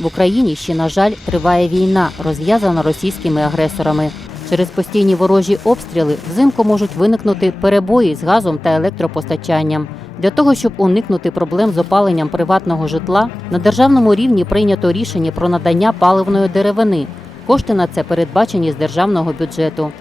В Україні ще, на жаль, триває війна, розв'язана російськими агресорами. Через постійні ворожі обстріли взимку можуть виникнути перебої з газом та електропостачанням. Для того, щоб уникнути проблем з опаленням приватного житла, на державному рівні прийнято рішення про надання паливної деревини. Кошти на це передбачені з державного бюджету.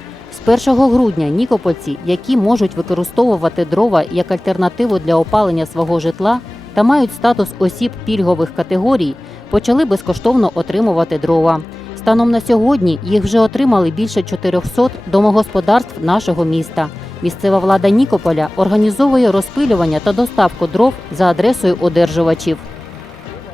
З 1 грудня нікопольці, які можуть використовувати дрова як альтернативу для опалення свого житла та мають статус осіб пільгових категорій, почали безкоштовно отримувати дрова. Станом на сьогодні їх вже отримали більше 400 домогосподарств нашого міста. Місцева влада Нікополя організовує розпилювання та доставку дров за адресою одержувачів.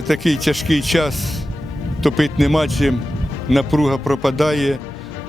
Такий тяжкий час, топити нема чим, напруга пропадає,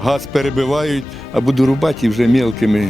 газ перебивають, а буду рубати вже мілкими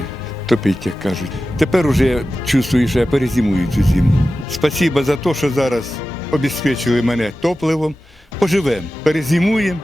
топити, як кажуть. Тепер уже чувствую, що я перезимую цю зиму. Спасибо за те, що зараз обезпечили мене топливом. Поживемо, перезимуємо,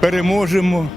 переможемо.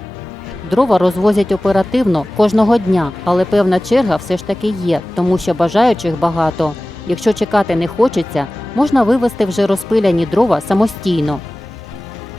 Дрова розвозять оперативно кожного дня, але певна черга все ж таки є, тому що бажаючих багато. Якщо чекати не хочеться, можна вивезти вже розпиляні дрова самостійно.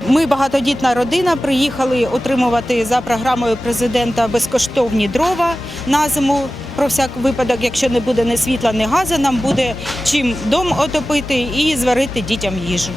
Ми багатодітна родина приїхали отримувати за програмою президента безкоштовні дрова на зиму. Про всяк випадок, якщо не буде ні світла, ні газу, нам буде чим дом отопити і зварити дітям їжу.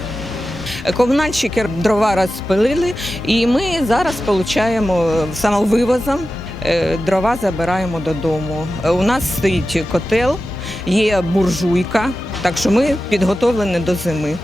Комунальщики дрова розпилили, і ми зараз отримуємо самовивозом е, дрова забираємо додому. У нас стоїть котел, є буржуйка, так що ми підготовлені до зими.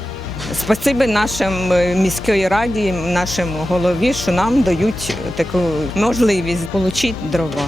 Спасибі нашим е, міської раді, нашим голові, що нам дають таку можливість отримати дрова.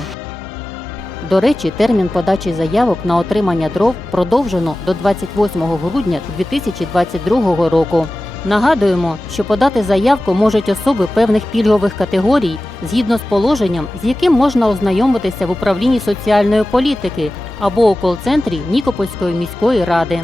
До речі, термін подачі заявок на отримання дров продовжено до 28 грудня 2022 року. Нагадуємо, що подати заявку можуть особи певних пільгових категорій згідно з положенням, з яким можна ознайомитися в управлінні соціальної політики або у кол-центрі Нікопольської міської ради.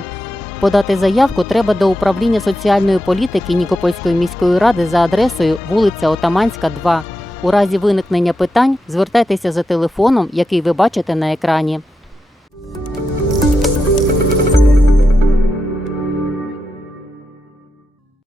Подати заявку треба до управління соціальної політики Нікопольської міської ради за адресою вулиця Отаманська, 2. У разі виникнення питань звертайтеся за телефоном, який ви бачите на екрані.